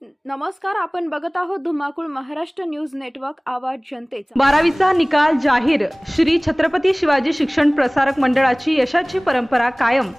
नमस्कार आपण बघत आहोत धुमाकूळ महाराष्ट्र न्यूज नेटवर्क आवाज जनतेचा. बारावीचा निकाल जाहीर. श्री छत्रपती शिवाजी शिक्षण प्रसारक मंडळाची यशाची परंपरा कायम.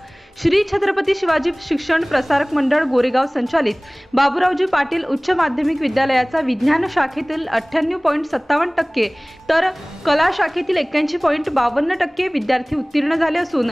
श्री छत्रपती शिवाजी शिक्षण प्रसारक मंडळ गोरेगाव संचालित. बाबुरावजी पाटील उच्च माध्यमिक विद्यालयाचा विज्ञान शाखेतील अठ्ठ्याण्णव पॉईंट सत्तावन्न टक्के तर कला शाखेतील एक्क्याऐंशी पॉईंट बावन्न टक्के विद्यार्थी उत्तीर्ण झाले असून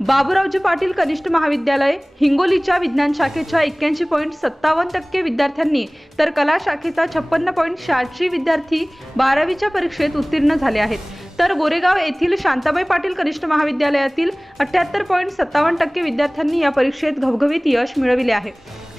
बाबुरावजी पाटील कनिष्ठ महाविद्यालय हिंगोलीच्या विज्ञान शाखेच्या एक्क्याऐंशी पॉईंट सत्तावन्न टक्के विद्यार्थ्यांनी तर कला शाखेचा छप्पन्न पॉईंट शहाऐंशी विद्यार्थी बारावीच्या परीक्षेत उत्तीर्ण झाले आहेत. तर गोरेगाव येथील शांताबाई पाटील कनिष्ठ महाविद्यालयातील अठ्ठ्याहत्तर पॉईंट सत्तावन्न टक्के विद्यार्थ्यांनी या परीक्षेत घवघवीत यश मिळविले आहे.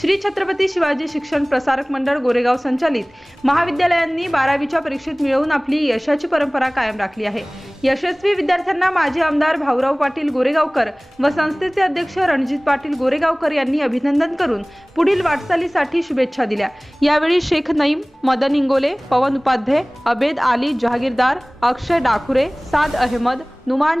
श्री छत्रपती शिवाजी शिक्षण प्रसारक मंडळ गोरेगाव संचालित महाविद्यालयांनी बारावीच्या परीक्षेत मिळवून आपली यशाची परंपरा कायम राखली आहे. यशस्वी विद्यार्थ्यांना माजी आमदार भाऊराव पाटील गोरेगावकर व संस्थेचे अध्यक्ष रणजित पाटील गोरेगावकर यांनी अभिनंदन करून पुढील वाटचालीसाठी शुभेच्छा दिल्या. यावेळी शेख नईम मदन इंगोले पवन उपाध्याय अबेद आली जहागीरदार अक्षय डाकुरे साद अहमद नुमान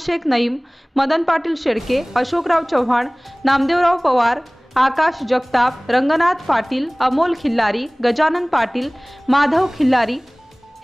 शेख नईम मदन पाटील शेडके अशोकराव चव्हाण नामदेवराव पवार आकाश जगताप रंगनाथ पाटील अमोल खिल्लारी गजानन पाटील माधव खिल्लारी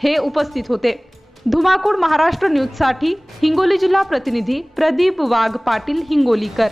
हे उपस्थित होते. धुमाकूळ महाराष्ट्र न्यूजसाठी हिंगोली जिल्हा प्रतिनिधी प्रदीप वाघ पाटील हिंगोलीकर.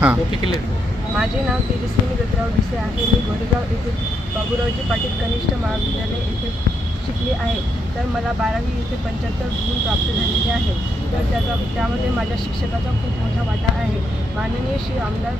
हां. माझे नाव तेजस्विनी दत्तराव भिसे आहे. मी गोरेगाव येथे बाबुरावजी पाटील कनिष्ठ महाविद्यालय येथे शिकली आहे. तर मला बारावी येथे पंच्याहत्तर गुण प्राप्त झालेले आहे तर त्याचा त्यामध्ये माझ्या शिक्षकाचा खूप मोठा वाटा आहे. माननीय श्री आमदार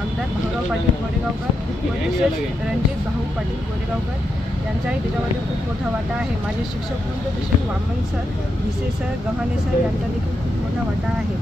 आमदार भाऊराव पाटील गोरेगावकर विशेष रणजित भाऊ पाटील गोरेगावकर यांचाही त्याच्यामध्ये खूप मोठा वाटा आहे. माझे शिक्षक वृंद तसेच Waman sir Bhise sir Gavhane sir यांचा देखील खूप मोठा वाटा आहे.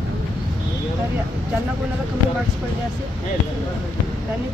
तर या- ज्यांना कोणाला कमी मार्क्स पडले असेल त्यांनी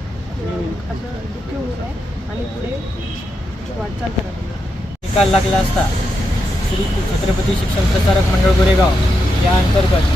असं दुःखी होऊ नये आणि पुढे वाटचाल करावी निकाल लागला असता श्री छत्रपती शिक्षण प्रसारक मंडळ गोरेगाव या अंतर्गत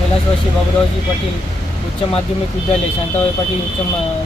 कैलाशवासी बाबुरावजी पाटील उच्च माध्यमिक विद्यालय शांताबाई पाटील उच्च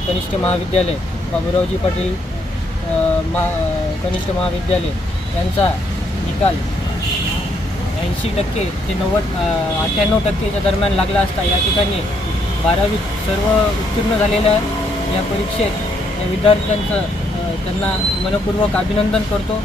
कनिष्ठ महाविद्यालय बाबूरावजी पाटील मा कनिष्ठ महाविद्यालय यांचा निकाल ऐंशी टक्के ते नव्वद अठ्ठ्याण्णव टक्केच्या दरम्यान लागला असता. या ठिकाणी बारावीत सर्व उत्तीर्ण झालेल्या या परीक्षेत या विद्यार्थ्यांचं त्यांना मनपूर्वक अभिनंदन करतो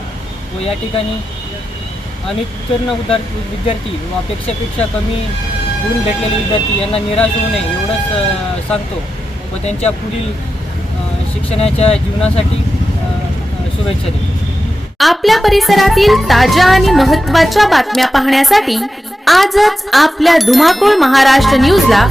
व या ठिकाणी अनुत्तीर्ण उदार विद्यार्थी व अपेक्षेपेक्षा कमी गुण भेटलेले विद्यार्थी यांना निराश होऊ नये एवढंच सांगतो. व त्यांच्या पुढील शिक्षणाच्या जीवनासाठी शुभेच्छा देतो. आपल्या परिसरातील ताज्या आणि महत्त्वाच्या बातम्या पाहण्यासाठी आजच आपल्या धुमाकूळ महाराष्ट्र न्यूजला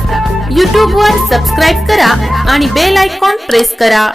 यूट्यूबवर सबस्क्राईब करा आणि बेल आयकॉन प्रेस करा.